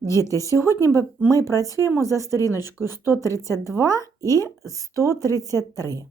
Діти, сьогодні ми- працюємо за сторіночкою 132 і 133.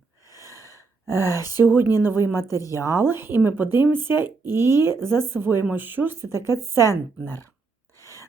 Е, Сьогодні новий матеріал, і ми подивимося і засвоїмо, що це таке центнер.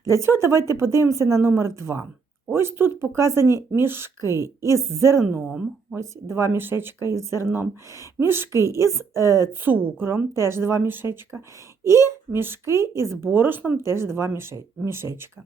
Для цього давайте подивимося на номер 2. Ось тут показані мішки із зерном, ось два мішечка із зерном, мішки із е, цукром, теж два мішечка, і мішки із борошном, теж два мішечка.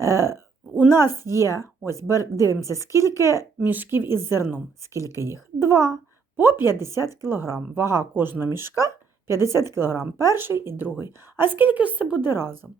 Е, у нас є, ось дивимося, скільки мішків із зерном, скільки їх? Два по 50 кг. Вага кожного мішка 50 кг, перший і другий. А скільки ж це буде разом?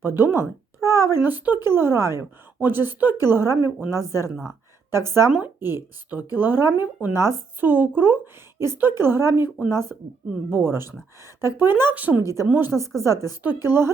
Подумали? Правильно, 100 кг. Отже, 100 кг у нас зерна. Так само і 100 кг у нас цукру, і 100 кг у нас борошна. Так по-інакшому, діти, можна сказати, 100 кг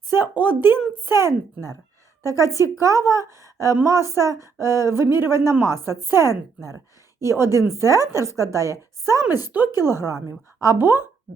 це один центнер. Така цікава е, маса, е, вимірювальна маса, центнер. І один центнер складає саме 100 кілограмів. Або,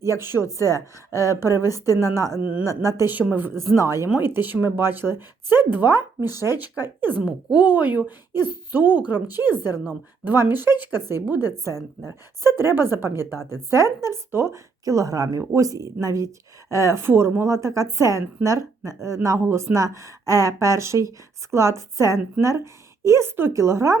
якщо це е, перевести на, на, на, те, що ми знаємо, і те, що ми бачили, це два мішечка із мукою, із цукром чи з зерном. Два мішечка це і буде центнер. Це треба запам'ятати. Центнер 100 кілограмів. Ось навіть е, формула така центнер, е, наголос на е, перший склад центнер. І 100 кілограм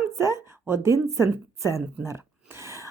це один центнер.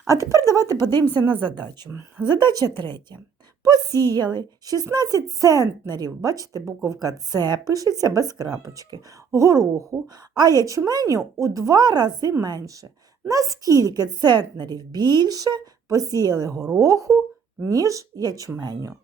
А тепер давайте подивимося на задачу. Задача третя. Посіяли 16 центнерів. Бачите, буковка С пишеться без крапочки. Гороху, а ячменю у два рази менше. Наскільки центнерів більше посіяли гороху, ніж ячменю?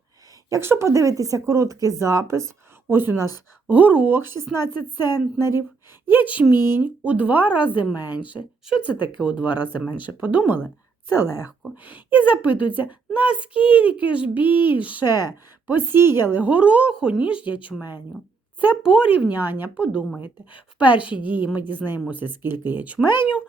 Якщо подивитися короткий запис, ось у нас горох 16 центнерів, ячмінь у два рази менше. Що це таке у два рази менше? Подумали? Це легко. І запитуються, наскільки ж більше посіяли гороху, ніж ячменю? Це порівняння, подумайте. В першій дії ми дізнаємося, скільки ячменю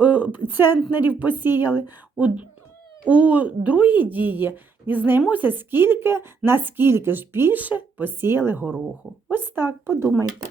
е, центнерів посіяли. У, у другій дії дізнаємося, скільки, наскільки ж більше посіяли гороху. Ось так, подумайте.